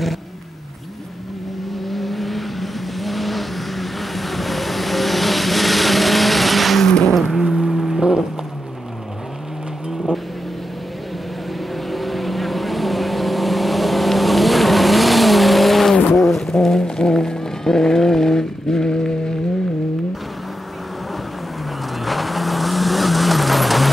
Mm-hmm.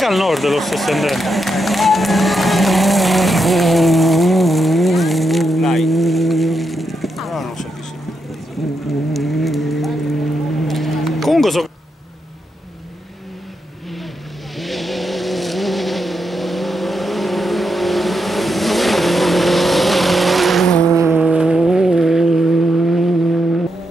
anche al nord lo sto sentendo dai non so chi sia comunque sono